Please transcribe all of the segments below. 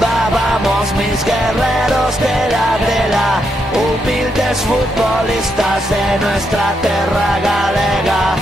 vamos mis guerreros de la grela, humildes futbolistas de nuestra tierra galega.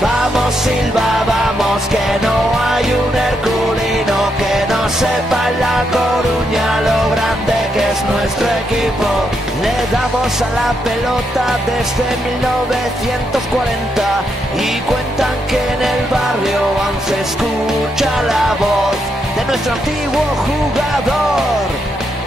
Vamos Silva, vamos que no hay un herculino que no sepa en la Coruña lo grande que es nuestro equipo. Le damos a la pelota desde 1940 y cuentan que en el barrio aún se escucha la voz nuestro antiguo jugador,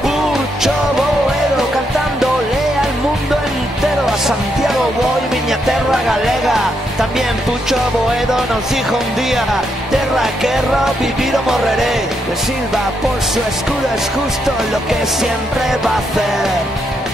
Pucho Boedo, cantándole al mundo entero a Santiago Boy, miña terra galega. También Pucho Boedo nos dijo un día, terra querro vivir o morreré. Que Silva por su escudo es justo lo que siempre va a hacer.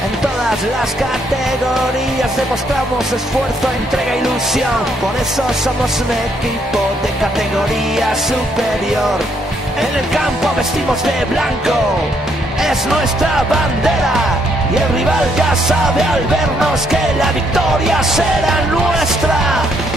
En todas las categorías demostramos esfuerzo, entrega, ilusión. Por eso somos un equipo de categoría superior. En el campo vestimos de blanco, es nuestra bandera. Y el rival ya sabe al vernos que la victoria será nuestra.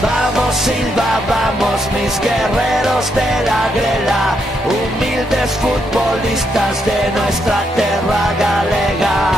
Vamos Silva, vamos mis guerreros de la grela, humildes futbolistas de nuestra tierra galega.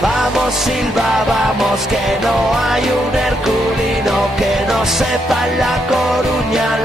Vamos Silva, vamos que no hay un herculino que no sepa la Coruña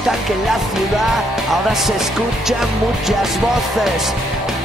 Que en la ciudad ahora se escuchan muchas voces.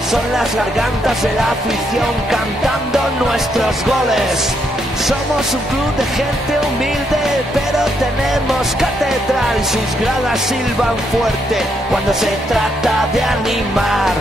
Son las gargantas de la afición cantando nuestros goles. Somos un club de gente humilde, pero tenemos catedral. Sus gradas silban fuerte cuando se trata de animar.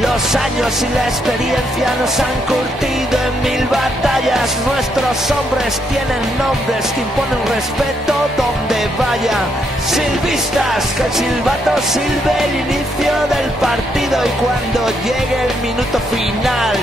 Los años y la experiencia nos han curtido en mil batallas. Nuestros hombres tienen nombres que imponen respeto donde vayan. Silvistas, que el silbato silbe el inicio del partido y cuando llegue el minuto final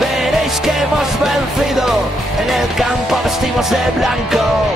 veréis que hemos vencido. Campo vestimos de blanco,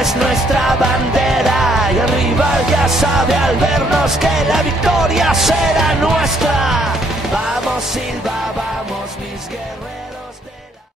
es nuestra bandera y el rival ya sabe al vernos que la victoria será nuestra. Vamos Silva, vamos mis guerreros.